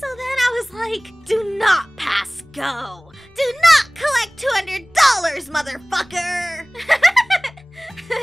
So then I was like, do not pass go. Do not collect $200, motherfucker.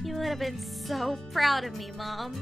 you would have been so proud of me, Mom.